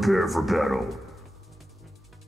Prepare for battle.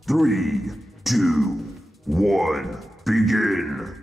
Three, two, one, begin!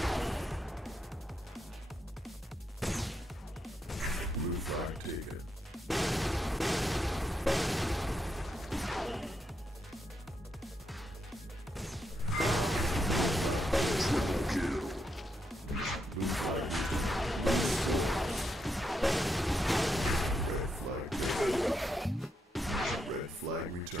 I return.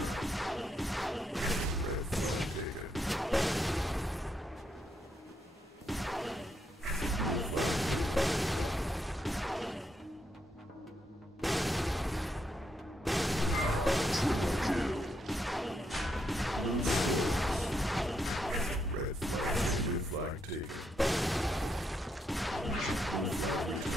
Red flag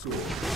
sword.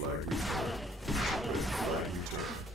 flag return. Red flag return.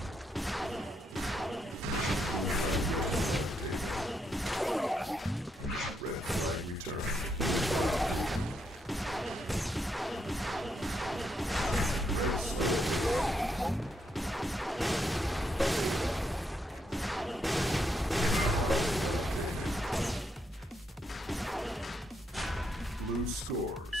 Scores.